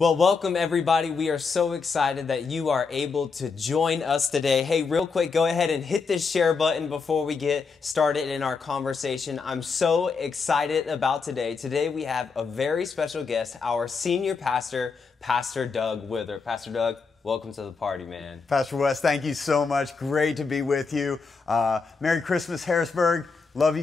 Well, welcome everybody. We are so excited that you are able to join us today. Hey, real quick, go ahead and hit this share button before we get started in our conversation. I'm so excited about today. Today we have a very special guest, our senior pastor, Pastor Doug Witherup. Pastor Doug, welcome to the party, man. Pastor Wes, thank you so much. Great to be with you. Uh, Merry Christmas, Harrisburg. Love you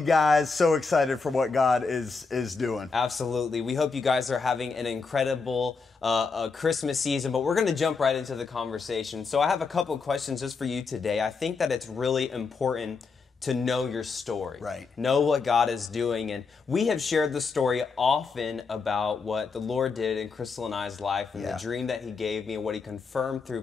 guys. So excited for what God is is doing. Absolutely. We hope you guys are having an incredible uh, Christmas season, but we're going to jump right into the conversation. So I have a couple questions just for you today. I think that it's really important to know your story. Right. Know what God is doing. And we have shared the story often about what the Lord did in Crystal and I's life and Yeah. the dream that He gave me and what He confirmed through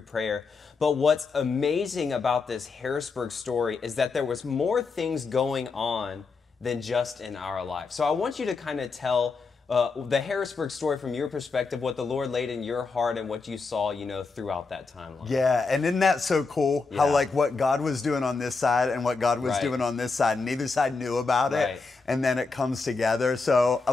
prayer. But what's amazing about this Harrisburg story is that there was more things going on than just in our life. So I want you to kind of tell uh, the Harrisburg story from your perspective, what the Lord laid in your heart and what you saw, you know, throughout that timeline. Yeah, and isn't that so cool? How like what God was doing on this side and what God was Right. doing on this side, and neither side knew about Right. it, and then it comes together. So I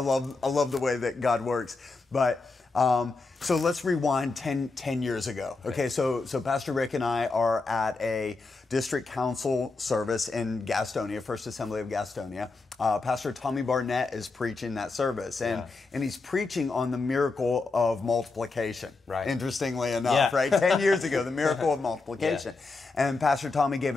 love I love the way that God works. But um, so let's rewind 10, 10 years ago. Okay, so so Pastor Rick and I are at a district council service in Gastonia, First Assembly of Gastonia. Uh, Pastor Tommy Barnett is preaching that service, and Yeah. and he's preaching on the miracle of multiplication. Right. Interestingly enough, Yeah. right? 10 years ago, the miracle of multiplication. And Pastor Tommy gave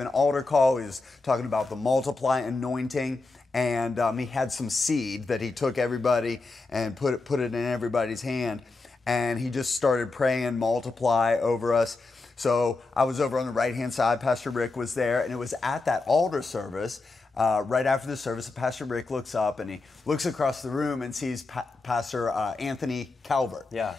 an altar call. He was talking about the multiply anointing. And um, he had some seed that he took everybody and put it, put it in everybody's hand. And he just started praying, multiply over us. So I was over on the right hand side. Pastor Rick was there. And it was at that altar service uh, right after the service, Pastor Rick looks up and he looks across the room and sees pa- Pastor uh, Anthony Calvert Yeah.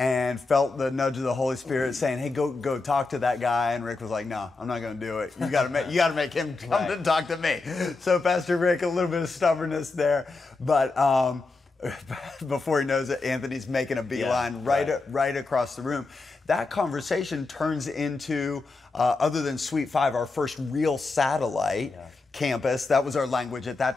And felt the nudge of the Holy Spirit saying, "Hey, go go talk to that guy." And Rick was like, "No, I'm not going to do it. You got to make you got to make him come Right. to talk to me." So Pastor Rick, a little bit of stubbornness there, but um, before he knows it, Anthony's making a beeline right right. right across the room. That conversation turns into, uh, other than Suite Five, our first real satellite campus. That was our language at that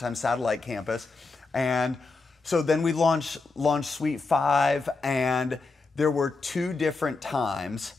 time, satellite campus, and so then we launched launched Suite Five, and there were two different times,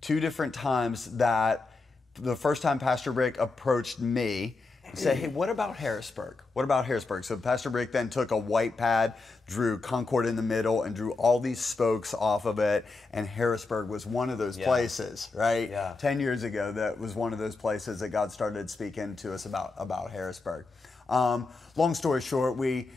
two different times that the first time Pastor Rick approached me and said, Hey, what about Harrisburg? What about Harrisburg? So Pastor Rick then took a white pad, drew Concord in the middle, and drew all these spokes off of it. And Harrisburg was one of those Yeah. places, right? Yeah. 10 years ago, that was one of those places that God started speaking to us about, about Harrisburg. Um, long story short, we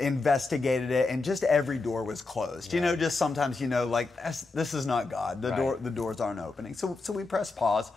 investigated it and just every door was closed. You know, just sometimes, you know, like this is not God. The, door, the doors aren't opening. So, so we pressed pause.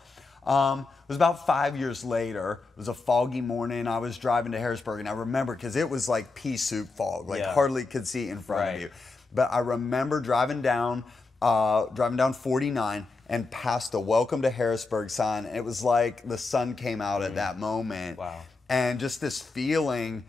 Um, it was about five years later. It was a foggy morning. I was driving to Harrisburg, and I remember because it was like pea soup fog, like Yeah. hardly could see in front Right. of you. But I remember driving down, uh, driving down 49 and past the "Welcome to Harrisburg" sign. And it was like the sun came out at that moment. Mm. Wow. And just this feeling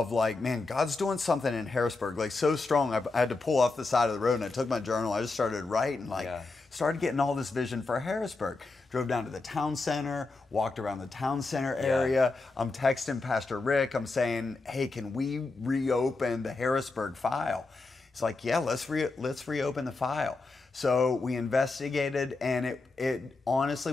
of like, man, God's doing something in Harrisburg, like so strong. I, I had to pull off the side of the road, and I took my journal. I just started writing, like, Yeah. started getting all this vision for Harrisburg. Drove down to the town center, walked around the town center area. I'm texting Pastor Rick. I'm saying, "Hey, can we reopen the Harrisburg file?" He's like, "Yeah, let's re- let's reopen the file." So we investigated, and it it honestly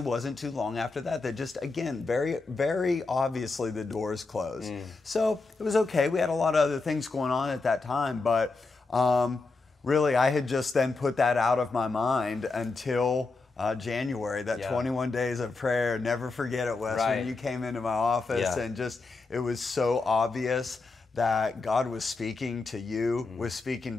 wasn't too long after that that just again very very obviously the doors closed. So it was okay. We had a lot of other things going on at that time, but um, really I had just then put that out of my mind until. Uh, January, that Yeah. 21 days of prayer, never forget it, Wes. Right. When you came into my office Yeah. and just, it was so obvious that God was speaking to you, Mm-hmm. was speaking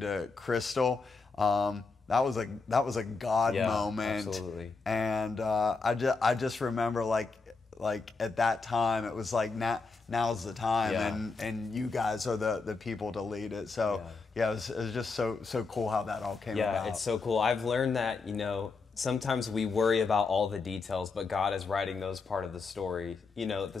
to Crystal. Um, that was a that was a God Yeah, moment, absolutely. and uh, I just I just remember like like at that time it was like now now's the time, Yeah. and and you guys are the the people to lead it. So yeah, it, was, it was just so so cool how that all came Yeah, about. it's so cool. I've learned that, you know, sometimes we worry about all the details, but God is writing those part of the story, you know, at the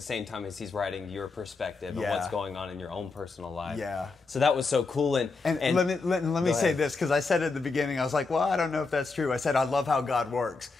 same time as He's writing your perspective and what's going on in your own personal life. Yeah. So that was so cool. And, And, let me let, let me Go say ahead. this because I said at the beginning I was like, well, I don't know if that's true. I said I love how God works.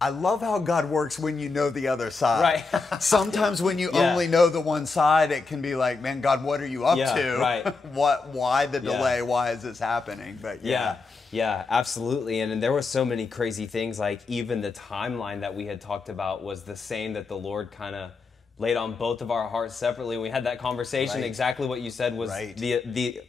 I love how God works when you know the other side. Right. Sometimes when you Yeah. only know the one side, it can be like, man, God, what are you up Yeah, to? right. what? Why the Yeah. delay? Why is this happening? But Yeah, yeah, yeah, absolutely. And, and there were so many crazy things. Like even the timeline that we had talked about was the same that the Lord kind of laid on both of our hearts separately. We had that conversation. Right. Exactly what you said was Right. the the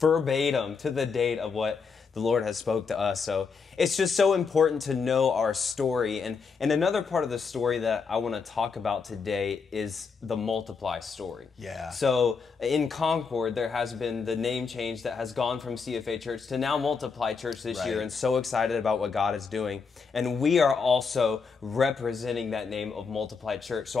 verbatim to the date of what the Lord has spoke to us. So it's just so important to know our story. And and another part of the story that I want to talk about today is the multiply story. Yeah. So in Concord, there has been the name change that has gone from CFA Church to now Multiply Church this year, and so excited about what God is doing. And we are also representing that name of Multiply Church. So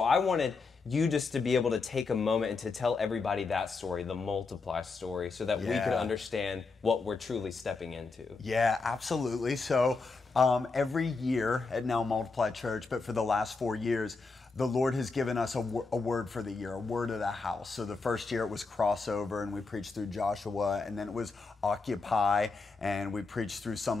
I wanted you just to be able to take a moment and to tell everybody that story, the Multiply story, so that we could understand what we're truly stepping into. Yeah, absolutely. So um, every year at Now Multiply Church, but for the last four years, the Lord has given us a, a word for the year, a word of the house. So the first year it was crossover, and we preached through Joshua, and then it was occupy, and we preached through some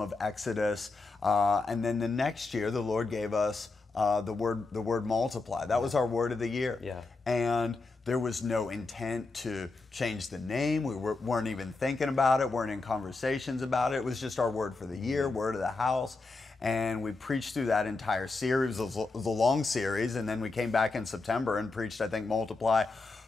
of Exodus, uh, and then the next year the Lord gave us uh, the word the word multiply. That was our word of the year. Yeah. And there was no intent to change the name. We were, weren't even thinking about it, weren't in conversations about it. It was just our word for the year, word of the house. And we preached through that entire series. It was a, it was a long series. And then we came back in September and preached, I think, Multiply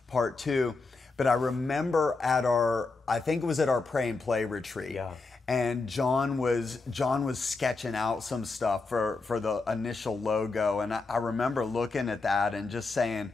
Part Two. But I remember at our, I think it was at our pray and play retreat Yeah. And John was John was sketching out some stuff for for the initial logo, and I, I remember looking at that and just saying,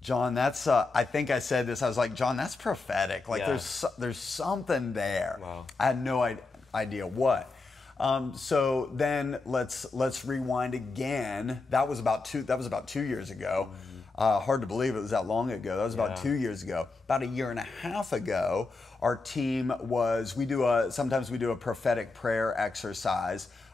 John, that's uh, I think I said this. I was like, John, that's prophetic. Like Yeah. there's there's something there. Wow. I had no I- idea what. Um, so then let's let's rewind again. That was about two. That was about two years ago. Uh, hard to believe it was that long ago. That was about. Yeah. two years ago. About a year and a half ago, our team was. We do a sometimes we do a prophetic prayer exercise.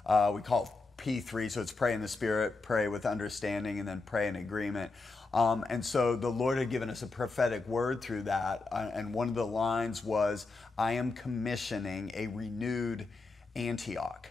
Uh, we call it P3, so it's pray in the spirit, pray with understanding, and then pray in agreement. Um, and so the Lord had given us a prophetic word through that, uh, and one of the lines was, "I am commissioning a renewed." Antioch.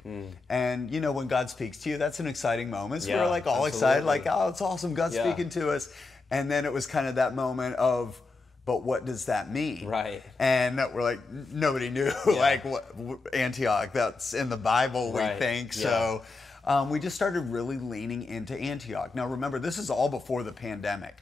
And you know, when God speaks to you, that's an exciting moment. So we Mm. Yeah, were like all excited, like, oh, it's awesome, God's Yeah. speaking to us. And then it was kind of that moment of, but what does that mean? Right. And we're like, nobody knew, like, what Antioch, that's in the Bible, we Right. think. Yeah. So um, we just started really leaning into Antioch. Now, remember, this is all before the pandemic.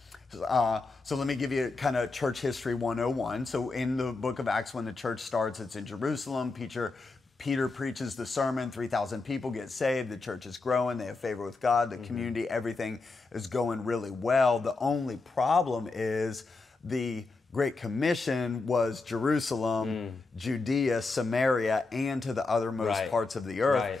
Uh, so let me give you kind of church history 101. So in the book of Acts, when the church starts, it's in Jerusalem. Peter, Peter preaches the sermon. 3,000 people get saved. The church is growing. They have favor with God. The mm-hmm. community, everything is going really well. The only problem is the Great Commission was Jerusalem, mm. Judea, Samaria, and to the othermost Right. parts of the earth. Right.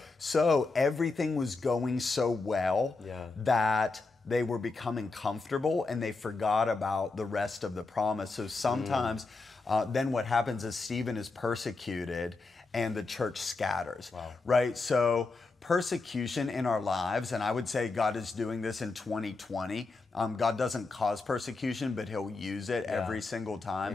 So everything was going so well Yeah. that they were becoming comfortable and they forgot about the rest of the promise. So mm. sometimes, uh, then what happens is Stephen is persecuted and the church scatters. Right? So persecution in our lives, and I would say God is doing this in 2020. Um, God doesn't cause persecution, but He'll use it Yeah. every single time.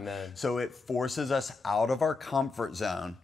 Amen. So it forces us out of our comfort zone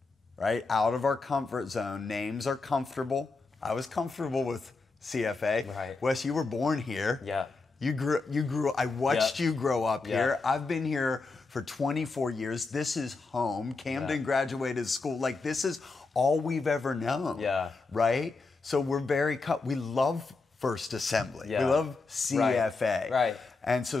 right? Out of our comfort zone. Names are comfortable. I was comfortable with CFA. Right. Wes, you were born here. Yeah. You grew. You grew. I watched Yeah. you grow up Yeah. here. I've been here for 24 years. This is home. Camden Yeah. graduated school. Like this is all we've ever known. Yeah. Right. So we're very. cut. We love First Assembly. Yeah. We love CFA. Right. And so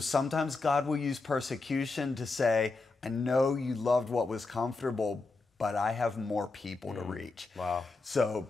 sometimes God will use persecution to say, I know you loved what was comfortable, but I have more people to reach. Mm. Wow. So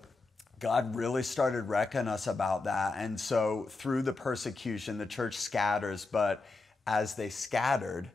God really started wrecking us about that. And so through the persecution, the church scatters, but as they scattered,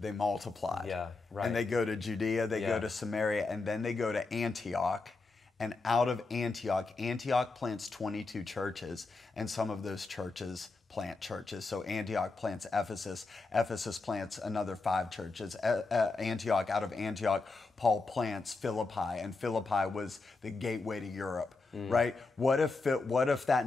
they multiplied. Mm. Yeah, right. And they go to Judea, they Yeah. go to Samaria, and then they go to Antioch. And out of Antioch, Antioch plants 22 churches, and some of those churches plant churches. So Antioch plants Ephesus, Ephesus plants another five churches. Uh, Antioch, out of Antioch, Paul plants Philippi, and Philippi was the gateway to Europe. Right? What if it, what if that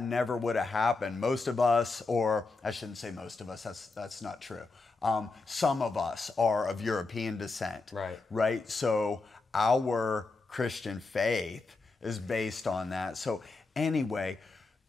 never would have happened? Most of us, or I shouldn't say most of us. That's that's not true. Um, some of us are of European descent Right. right? So our Christian faith is based on that. So anyway,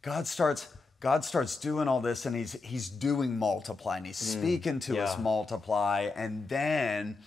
God starts God starts doing all this and he's he's doing multiply and he's speaking to us multiply and then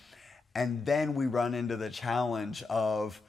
and then we run into the challenge of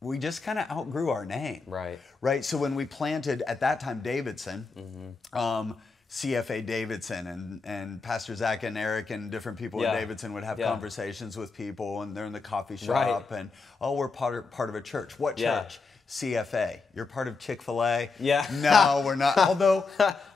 we just kind of outgrew our name. Right. Right. So when we planted at that time Davidson, Mm-hmm. um, CFA Davidson and, and Pastor Zach and Eric and different people Yeah. at Davidson would have Yeah. conversations with people and they're in the coffee Right. shop and oh we're part of, part of a church. What Yeah. church? CFA. You're part of Chick Fil A. Yeah. No, we're not. Although,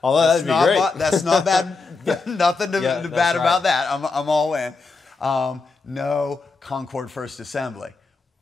Although that's not ba- that's not bad. Nothing to bad right. about that. I'm, I'm all in. Um, no, Concord First Assembly.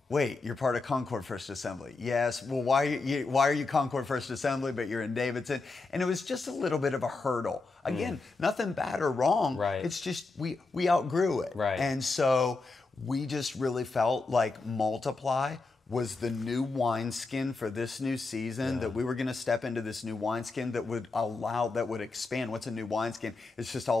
Wait, you're part of Concord First Assembly. Yes. Well, why you, why are you Concord First Assembly, but you're in Davidson? And it was just a little bit of a hurdle. Again, nothing bad or wrong. Hmm. Right. It's just we we outgrew it. Right. And so we just really felt like multiply was the new wineskin for this new season that we were going to step into this new wineskin that would allow that would expand what's a new wineskin it's just all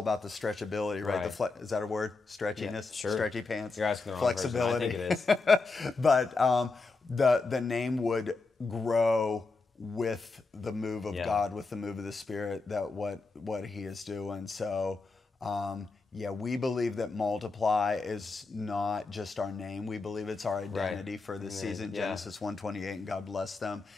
about the stretchability right, the fle- is that a word stretchiness sure. stretchy pants You're asking the wrong person. I flexibility think it is. but um, the the name would grow with the move of Yeah. God, with the move of the Spirit, that what what He is doing. So, um, yeah, we believe that multiply is not just our name. We believe it's our identity for this season. Yeah. Genesis one twenty eight, and God blessed them,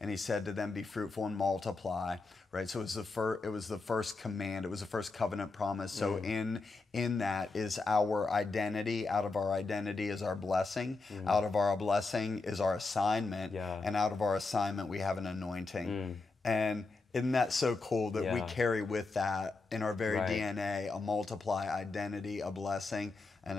and He said to them, "Be fruitful and multiply." Right. So it was the first. It was the first command. It was the first covenant promise. So Mm. in in that is our identity. Out of our identity is our blessing. Out of our blessing is our assignment. Mm. Yeah. And out of our assignment we have an anointing. And isn't that so cool that we carry with that in our very Right. DNA a multiply identity, a blessing, an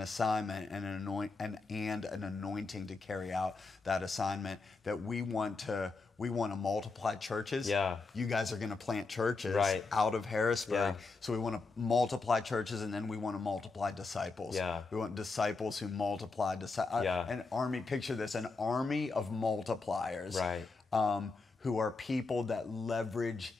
assignment, and an anoint and, and an anointing to carry out that assignment. That we want to we want to multiply churches. Yeah. You guys are going to plant churches Right. out of Harrisburg. Yeah. So we want to multiply churches and then we want to multiply disciples. Yeah. We want disciples who multiply. Disi- Yeah. An army, picture this, an army of multipliers. Right. Um, who are people that leverage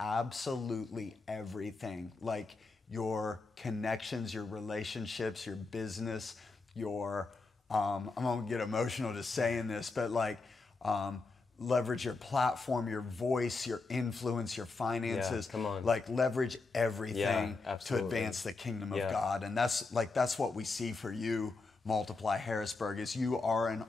absolutely everything. Like your connections, your relationships, your business, your, um, I'm to get emotional just saying this, but like, um, leverage your platform, your voice, your influence, your finances. Yeah, come on. Like leverage everything to advance the kingdom of Yeah. God. And that's like that's what we see for you, Multiply Harrisburg, is you are an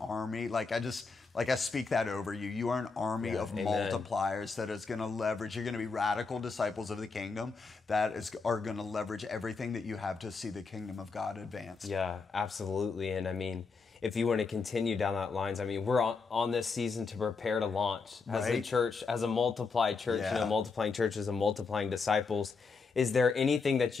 army. Like I just like I speak that over you. You are an army Yeah, of amen. multipliers that is going to leverage. You're going to be radical disciples of the kingdom that is are going to leverage everything that you have to see the kingdom of God advance. Yeah, absolutely. And I mean, if you want to continue down that lines, I mean, we're on, on this season to prepare to launch as a church, as a multiplied church, you Yeah. know, multiplying churches and multiplying disciples. Is there anything that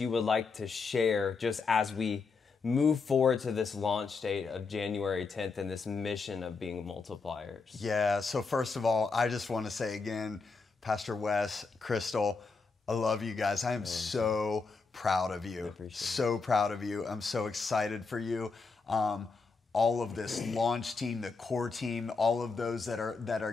you would like to share just as we move forward to this launch date of January 10th and this mission of being multipliers? Yeah. So first of all, I just want to say again, Pastor Wes, Crystal, I love you guys. I am so proud of you. So proud of you. I'm so excited for you. Um, all of this launch team, the core team, all of those that are that are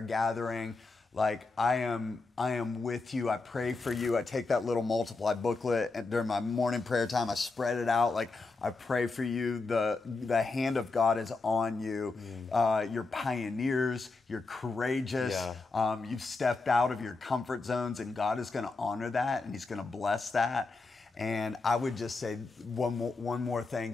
gathering. Like I am, I am with you. I pray for you. I take that little multiply booklet and during my morning prayer time, I spread it out. Like I pray for you. The the hand of God is on you. Uh, you're pioneers. You're courageous. Yeah. Um, you've stepped out of your comfort zones, and God is going to honor that, and He's going to bless that. And I would just say one more, one more thing.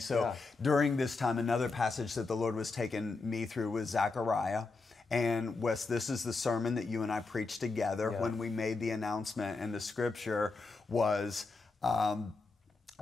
So Yeah. during this time, another passage that the Lord was taking me through was Zechariah. And Wes, this is the sermon that you and I preached together Yeah. when we made the announcement. And the scripture was um,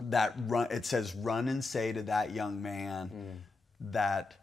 that run, it says, Run and say to that young man that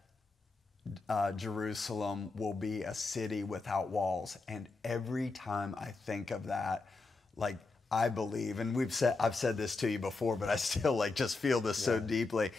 uh, Jerusalem will be a city without walls. And every time I think of that, like I believe, and we've said, I've said this to you before, but I still like just feel this so deeply.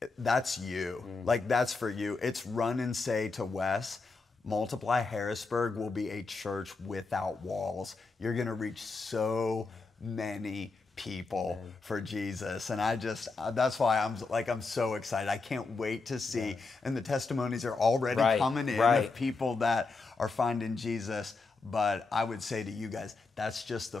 That's you. Like that's for you. It's run and say to Wes. Multiply Harrisburg will be a church without walls. You're going to reach so many people for Jesus. And I just, uh, that's why I'm like, I'm so excited. I can't wait to see. And the testimonies are already Right, coming in right. of people that are finding Jesus. But I would say to you guys, that's just the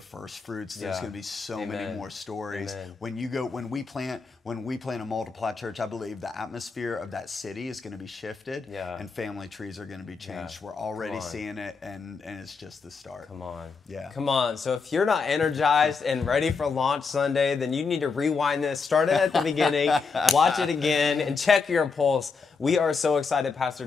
first fruits. There's Yeah. going to be so many more stories. Amen. When you go, when we plant, when we plant a multiply church, I believe the atmosphere of that city is going to be shifted, Yeah. and family trees are going to be changed. Yeah. We're already seeing it, and and it's just the start. Come on. Yeah. Come on. So if you're not energized and ready for launch Sunday, then you need to rewind this, start it at the beginning, watch it again, and check your pulse. We are so excited, Pastor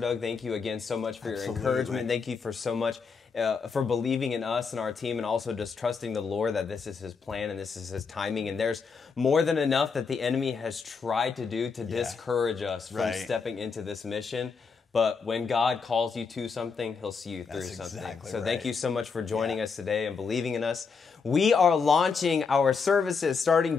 Doug. Thank you again so much for your Absolutely. encouragement. Thank you for so much. Uh, for believing in us and our team, and also just trusting the Lord that this is His plan and this is His timing. And there's more than enough that the enemy has tried to do to discourage us from Right. stepping into this mission. But when God calls you to something, He'll see you through That's something. exactly so thank you so much for joining Yeah. us today and believing in us. We are launching our services starting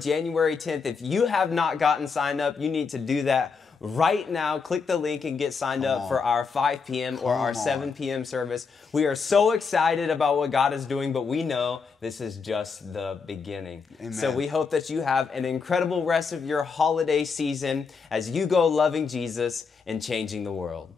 January 10th. If you have not gotten signed up, you need to do that right now. Click the link and get signed Come up on. for our 5 p.m. or our Come 7 p.m. service. We are so excited about what God is doing, but we know this is just the beginning. So we hope that you have an incredible rest of your holiday season as you go loving Jesus and changing the world.